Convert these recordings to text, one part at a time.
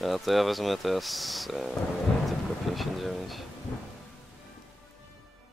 A to ja wezmę teraz e, tylko 59.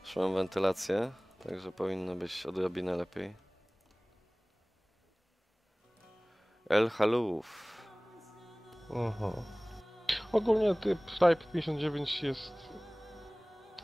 Już mam wentylację, także powinno być odrobinę lepiej. El Haluf. Aha. Ogólnie typ Type 59 jest...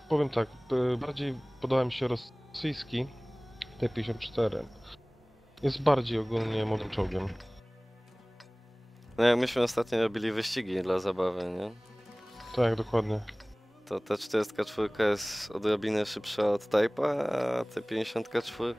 Powiem tak, b- bardziej podoba mi się rosyjski T-54. Jest bardziej ogólnie młodym czołgiem. No jak myśmy ostatnio robili wyścigi dla zabawy, nie? Tak, dokładnie. To ta 44 jest odrobinę szybsza od Type'a, a ta 54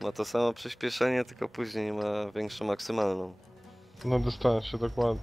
ma to samo przyspieszenie, tylko później ma większą maksymalną. Na dystansie, dokładnie.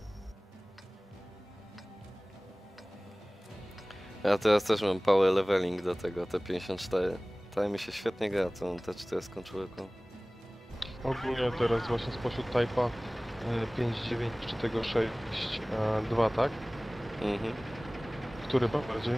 Ja teraz też mam power leveling do tego T54. Ta mi się świetnie gra tą T44. Ogólnie teraz właśnie spośród Type'a 59 czy tego 6 e, 2, tak? Mhm. Który ma bardziej?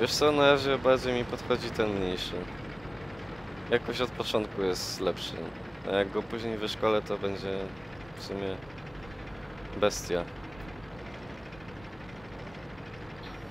Wiesz co, na razie bardziej mi podchodzi ten mniejszy. Jakoś od początku jest lepszy. A jak go później wyszkolę, to będzie w sumie bestia.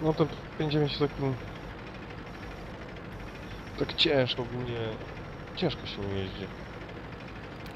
No ten 59 jest takim... Tak ciężko ogólnie... Ciężko się nim jeździ.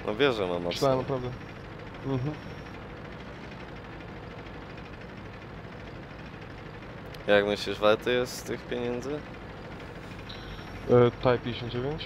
No wierzę, mam Myślałem mocno. naprawdę... Mhm. Jak myślisz, warty jest tych pieniędzy? E, Type 59?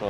No.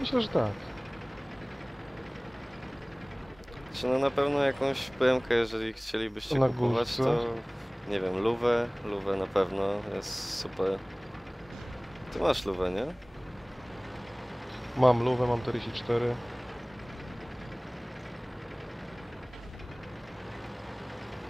Myślę, że tak. Czy no na pewno jakąś PMK, jeżeli chcielibyście Na kupować, górce. to nie wiem, luwę, luwę na pewno jest super. Ty masz luwę, nie? Mam luwę, mam 44.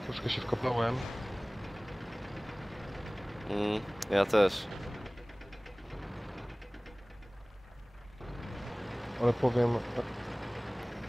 Troszkę się wkopałem. Mm, ja też. Ale powiem,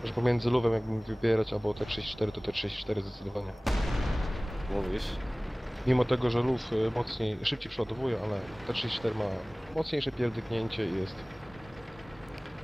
że pomiędzy luwem jakbym wybierać albo T34 to T34 zdecydowanie. Mówisz? Mimo tego, że luf y, mocniej, szybciej przeładowuje, ale T34 ma mocniejsze pierdyknięcie i jest...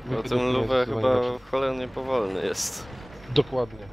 Bo ten zdecydowanie chyba cholernie powolny jest. Dokładnie.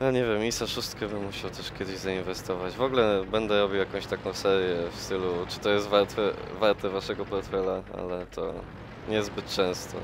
Ja nie wiem, ISA 6 bym musiał też kiedyś zainwestować. W ogóle będę robił jakąś taką serię w stylu, czy to jest warte, warte waszego portfela, ale to niezbyt często.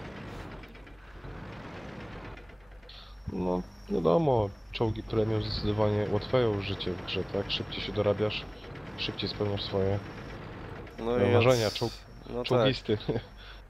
No, wiadomo, czołgi premium zdecydowanie ułatwiają życie w grze, tak? Szybciej się dorabiasz, szybciej spełniasz swoje No i marzenia, czołg- no tak,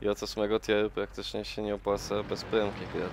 i od 8 tieru praktycznie się nie opłaca bez premki grać.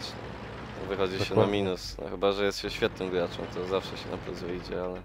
Wychodzi się na minus, no, chyba że jest się świetnym graczem, to zawsze się na plus wyjdzie, ale...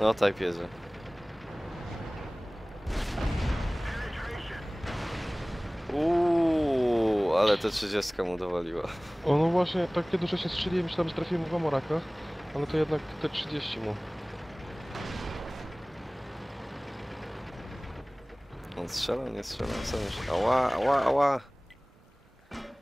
No tak jedzie. Uuu, ale te 30 mu dowaliła. O, no właśnie, tak kiedy się strzeliłem, myślałem, że trafiłem w Amoraka, ale to jednak te 30 mu. On strzelał, nie strzelał, co już? Ała, ała, ała!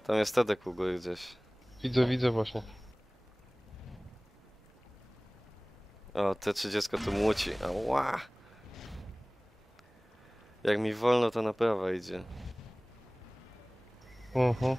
Tam jest Tedek u góry gdzieś. Widzę, widzę właśnie. O, te 30 tu młoci. Ała! Jak mi wolno, to na prawa idzie. Mhm.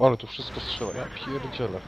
Ale tu wszystko strzela, ja pierdzielę.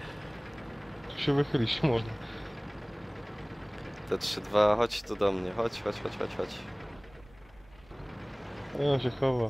tu się wychylić można. Te 3-2, chodź tu do mnie, chodź, chodź, chodź, chodź, chodź. Ja się chowa.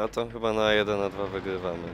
A to chyba na 1 na 2 wygrywamy.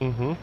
Mhm.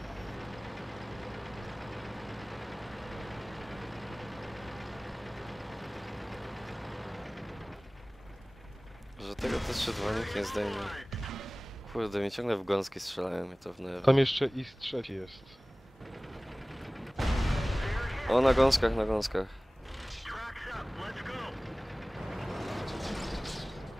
Że tego te 3-2 nikt nie zdejmie. Kurde, mi ciągle w gąski strzelają, mnie to w nerwy. Tam jeszcze i trzeci jest. O, na gąskach, na gąskach.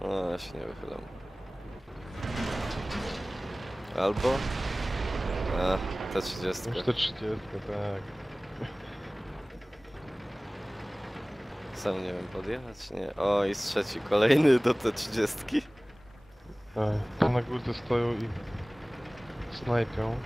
O, ja się nie wychylam. Albo... A, te 30. Już te 30, tak. Sam nie wiem, podjechać? Nie. O, i z trzeci kolejny do te 30. E, tak, tam na górze stoją i snajpią.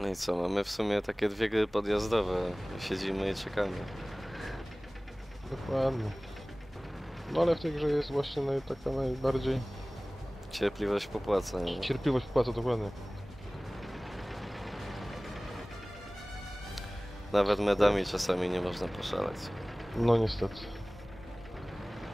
No i co, mamy w sumie takie dwie gry podjazdowe. Siedzimy i czekamy. Dokładnie. No ale w tej grze jest właśnie taka najbardziej... Cierpliwość popłaca, nie? Cierpliwość popłaca, dokładnie. Nawet medami czasami nie można poszaleć. No niestety.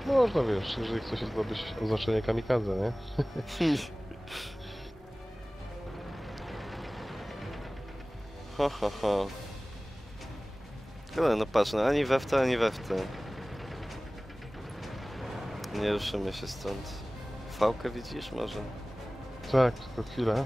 Można wiesz, jeżeli ktoś zdobyć oznaczenie kamikadze, nie? Ho, ho, ho. Ale no patrz, no ani we w ani we w. Nie ruszymy się stąd. Fałkę widzisz może? Tak, tylko chwilę.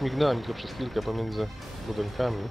Śmignęła mi to przez chwilkę pomiędzy budynkami.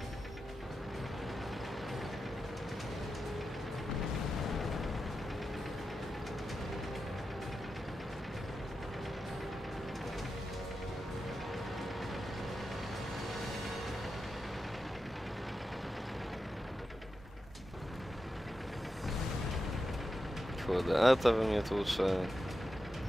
Kurde, ale to we mnie tłucze.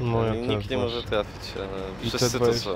No ja I też Nikt nie może właśnie. trafić, ale I wszyscy to są.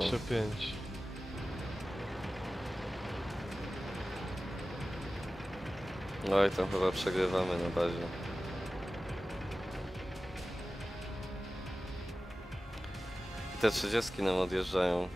T25. Oj, tam chyba przegrywamy na bazie. I te 30 nam odjeżdżają.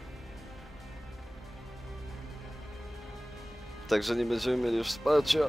Także nie będziemy mieli już wsparcia.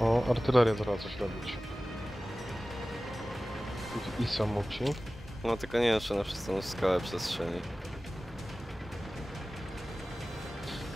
O, artyleria zaraz coś robić. I samoci. No tylko nie wiem, czy na tą skałę przestrzeni.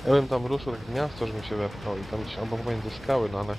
Ja bym tam ruszył tak w miasto, żebym się wepchnął i tam gdzieś obok między skały, no ale...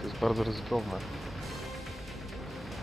To jest bardzo ryzykowne.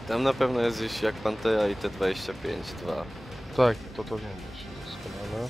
Tam na pewno jest gdzieś jak Pantera i T25 2. Tak, to to wiem się doskonale.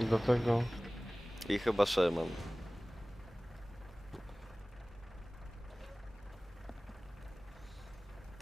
I dlatego... I chyba Sherman.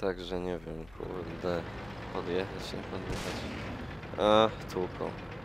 Także nie wiem, kurde. Podjechać, nie podjechać. A, tłuką.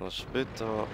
Nożby to...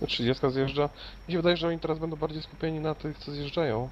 Co 30 zjeżdża. Mi się wydaje, że oni teraz będą bardziej skupieni na tych, co zjeżdżają.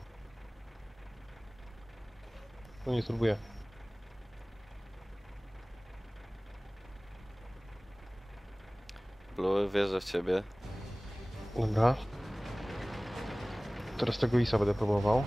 No nie spróbuję. Blue, wierzę w ciebie. Dobra. Teraz tego Isa będę próbował.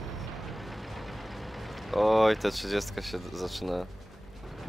Oj, ta 30 się zaczyna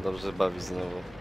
dobrze bawić znowu.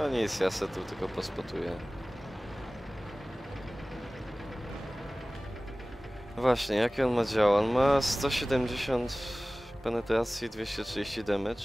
No nic, ja se tu tylko pospotuję. Właśnie, jaki on ma dział? On ma 170 penetracji, 230 damage.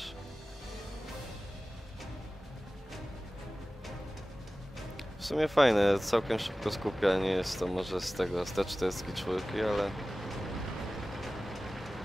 W sumie fajne, całkiem szybko skupia, nie jest to może z tego, z te 44, ale...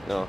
No.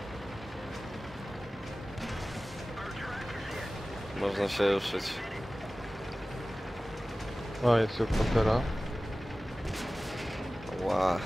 Można się ruszyć. A, jest już Pantera. Ła.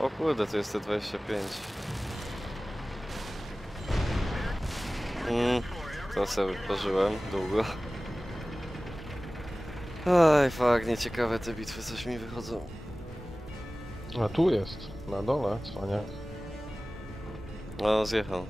O kurde, to jest te 25. Mm, to sobie pożyłem długo. Aj, fakt, nieciekawe te bitwy coś mi wychodzą. A tu jest, na dole, cwaniak. O, zjechał.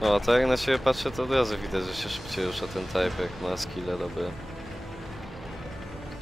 O, tak jak na ciebie patrzę, to od razu widać, że się szybciej rusza ten type, jak ma skille.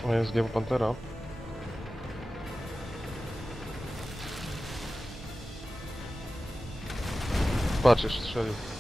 A jest Gieł Pantera. Patrz, już strzelił.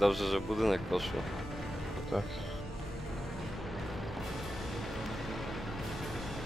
Dobrze, że budynek poszło. Tak.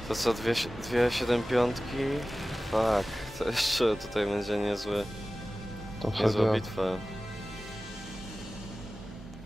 To co, dwie, dwie 7 Fuck, to jeszcze tutaj będzie niezły, To niezła bitwa.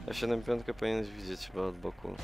Ja 7 piątkę powinieneś widzieć chyba od boku.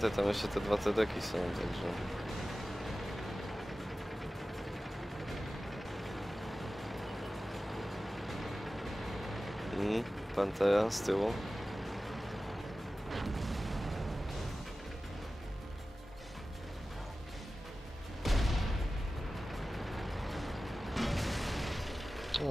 Tylko pamiętaj, tam jeszcze te dwa TDki są, także... Mm, Pantera z tyłu.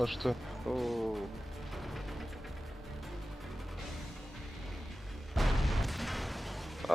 Aż ty. Uuu.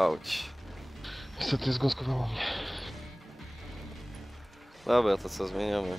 Auć. Niestety zgąskowało mnie. Dobra, to co zmieniamy?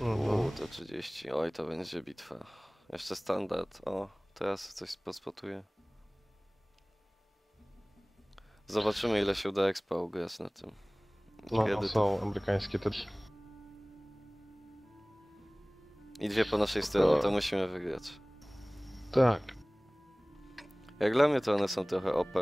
Mhm. Uuu, to 30. Oj, to będzie bitwa. Jeszcze standard. O, teraz coś pospotuję. Zobaczymy ile się uda expa ugrać na tym. No, Kiedy to- są amerykańskie też. I dwie po naszej stronie, to musimy wygrać. Tak. Jak dla mnie to one są trochę OP.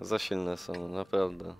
Za silne są, naprawdę.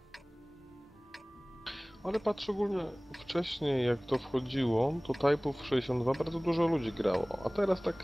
Ale patrz ogólnie wcześniej jak to wchodziło, to Type'ów 62 bardzo dużo ludzi grało, a teraz tak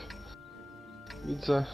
widzę.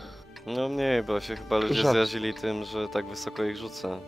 No mniej, bo się chyba ludzie zrazili tym, że tak wysoko ich rzucę.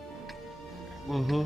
Mhm.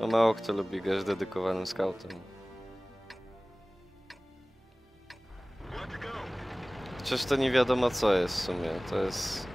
No mało kto lubi grać dedykowanym scoutem. Chociaż to nie wiadomo co jest w sumie, to jest...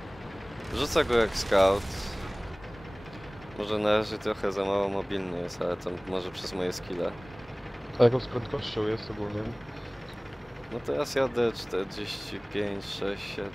Rzuca go jak scout. Może na razie trochę za mało mobilny jest, ale to może przez moje skille. A jaką z prędkością jest ogólnie? No teraz jadę 45, 6, 7...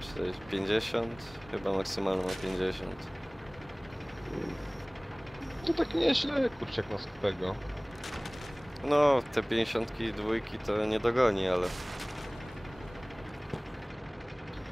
4, 50? Chyba maksymalnie ma 50. To tak nieźle, kurczę, jak na skupego. No, te 52 to nie dogoni, ale...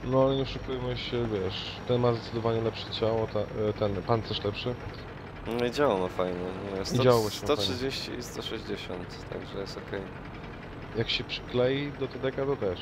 No ale nie oszukujmy się, wiesz, ten ma zdecydowanie lepsze ciało, ta, e, ten pancerz lepszy. No i działo ma. No, 100, działo się ma 130 i 160, także jest okej. Jak się przyklei do TDK to też.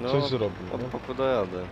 No, Coś zrobi, od no. boku do jadę.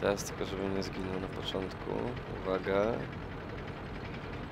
Teraz tylko, żebym nie zginął na początku. Uwaga.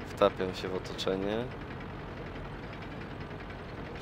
Wtapiam się w otoczenie.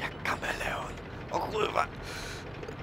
Jak kameleon. O kurwa!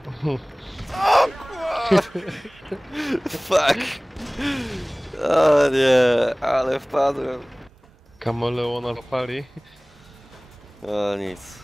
O kurwa! Fuck! O nie, ale wpadłem. Kameleona w pali. No nic.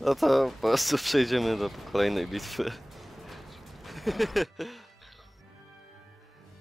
No to po prostu przejdziemy do kolejnej bitwy.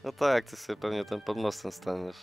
No tak, ty sobie pewnie ten pod mostem staniesz.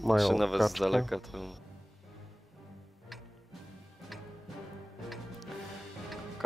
Mają Czy nawet z daleka to...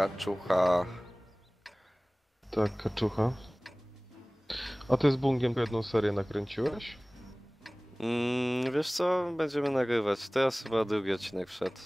Kaczucha. Tak, kaczucha. A ty z Bungiem to jedną serię nakręciłeś? Mm, wiesz co? Będziemy nagrywać. Teraz chyba drugi odcinek wszedł.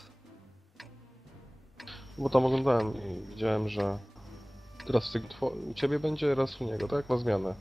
Bo tam oglądałem i widziałem, że teraz two- u ciebie będzie raz u niego, tak? Na zmianę.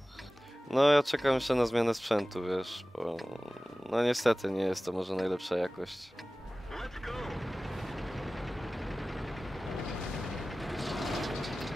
No ja czekam jeszcze na zmianę sprzętu, wiesz, bo... No niestety nie jest to może najlepsza jakość.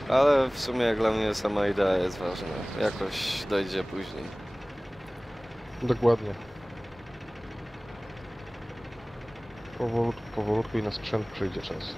Ale w sumie jak dla mnie sama idea jest ważna. Jakoś dojdzie później. Dokładnie. Powolutku, powolutku i na sprzęt przyjdzie czas.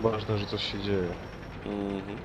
Ważne, że coś się dzieje. Mhm.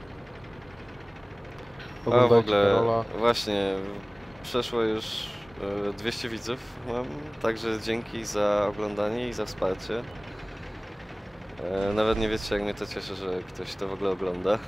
A w ogóle, Karola. właśnie, przeszło już e, 200 widzów mam, także dzięki za oglądanie i za wsparcie. E, Nawet nie wiecie jak mnie to cieszy, że ktoś to w ogóle ogląda.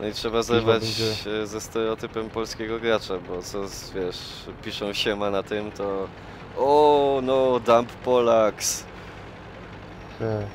No i trzeba zerwać będzie- ze stereotypem polskiego gracza, bo co, wiesz, piszą siema na tym, to o no, dump Polaks. Nie.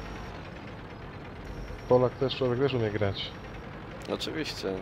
Polak też, człowiek też umie grać. Oczywiście.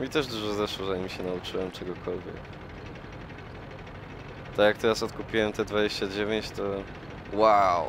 Mi też dużo zeszło, zanim się nauczyłem czegokolwiek. Tak jak teraz odkupiłem te 29, to wow.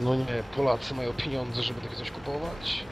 No nie, Polacy mają pieniądze, żeby takie coś kupować.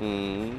Mm.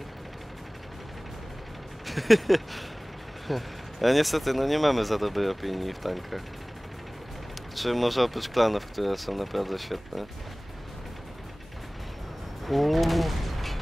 Ale niestety, no nie mamy za dobrej opinii w tankach. Czy może oprócz klanów, które są naprawdę świetne. Uuu,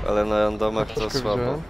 Ale na randomach to słabo.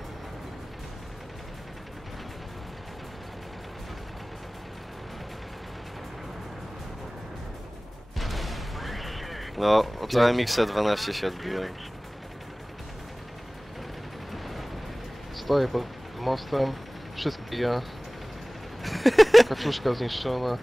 No, o to Pięknie. MX 12 się odbiłem. Stoję pod mostem, wszystko ja. Kaczuszka zniszczona.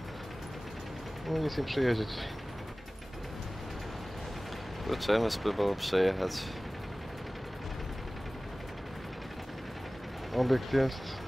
No nic nie przyjedzie. dzisiaj. Kurczę, ja bym spróbował przejechać. Obiekt jest.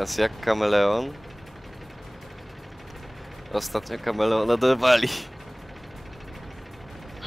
Teraz jak kameleon. Ostatnio kameleona dorwali.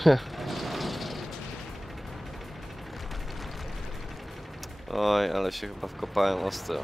Oj, ale się chyba wkopałem ostro.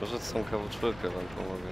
Może tą kawu czwórkę wam pomogę.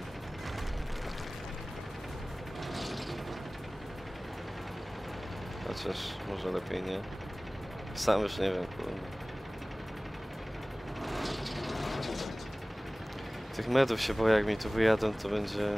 Chociaż może lepiej nie. Sam już nie wiem, kurde. Tych medów się boję, jak mi tu wyjadą, to będzie...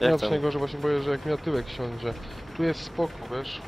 Ja Jak ja tam? że właśnie boję, że jak mi na tyłek siądzie. Tu jest spoko, wiesz?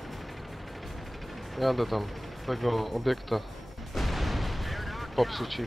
Jadę tam. Tego obiekta. Popsuć im.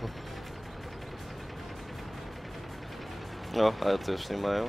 No, ale to już nie mają.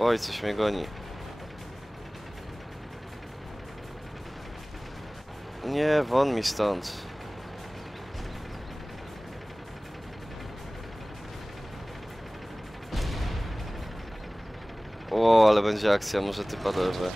Oj, coś mnie goni. Nie, won mi stąd. O, ale będzie akcja, może ty paderwę.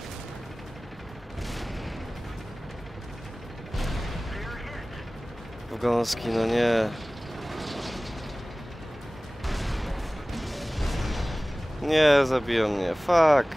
W gąski, no nie. Nie, zabiją mnie. Fuck.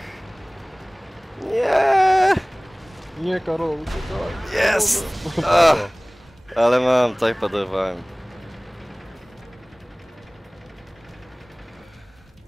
Nie. Nie, Karol, uciekaj! Jest! Ale mam, tak podawałem.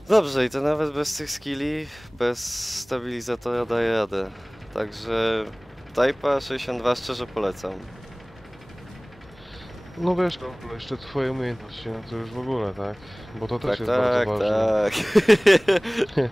Dobrze, i to nawet bez tych skilli, bez stabilizatora daje radę. Także Type'a 62 szczerze polecam. No wiesz, no, jeszcze twoje umiejętności, no to już w ogóle, tak? Bo to też Tak, jest tak, bardzo ważne. tak.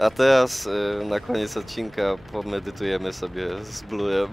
A teraz y, na koniec odcinka pomedytujemy sobie z Blue'em.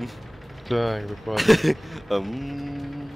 Tak, dokładnie. Um,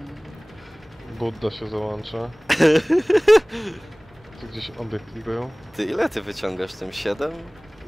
Budda się załącza. Tu gdzieś obiekt był. ty ile ty wyciągasz tym? 7?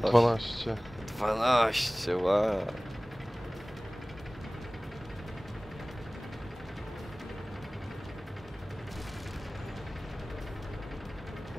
12. 12, wow.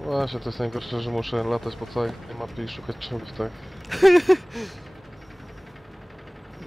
Właśnie, to jest najgorsze, że muszę latać po całej mapie i szukać czegoś, tak?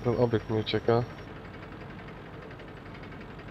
Ten obiekt mi ucieka.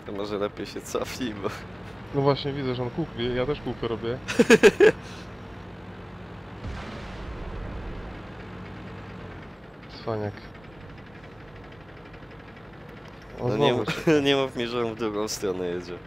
To może lepiej się cofnij, bo... No właśnie, widzę, że on kółko, ja też kółko robię. Cwaniak. O, No nie, nie mów mi, że on w drugą stronę jedzie.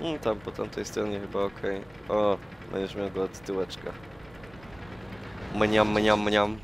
Mm, tam po tamtej stronie chyba okej. O, będziesz miał go od tyłeczka. Mniam, mniam, mniam.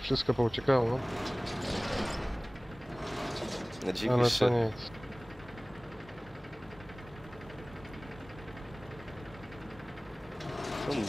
Wszystko pouciekało, ale Dziwisz to się. nic. Mm.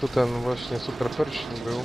Tu ten właśnie Super Pershing był,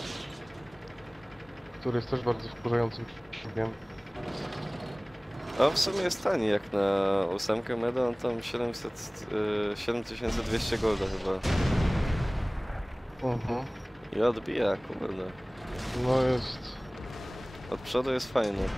który jest też bardzo wkurzającym wiem. A w sumie jest tani jak na ósemkę meda, on tam 700, y, 7200 golda chyba. Mhm. I odbija, kurde. No jest... Od przodu jest fajny.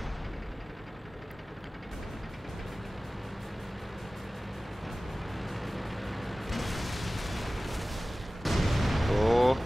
O.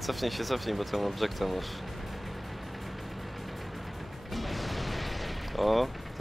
Cofnij się, cofnij, bo tam objecta masz.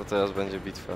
O, to teraz będzie bitwa.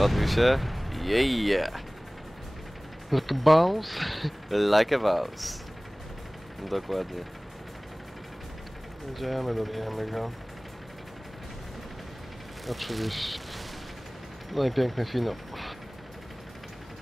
Odbił się. Jeje. Like a bounce. Like a mouse. Dokładnie. Jedziemy, dobijemy go. Oczywiście. No i piękny finał.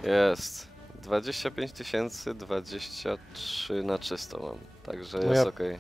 Jest. 25 tysięcy, 23 na czysto mam. Także No jest ja- okej.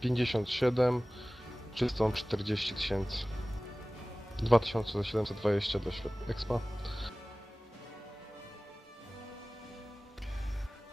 57, czystą 40 tysięcy. 2720 do świat expa.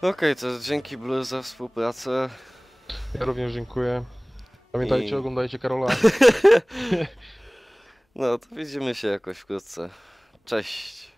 Okej, to dzięki Blue za współpracę. Ja również dziękuję. Pamiętajcie, I- oglądajcie Karola. No to widzimy się jakoś wkrótce. Cześć.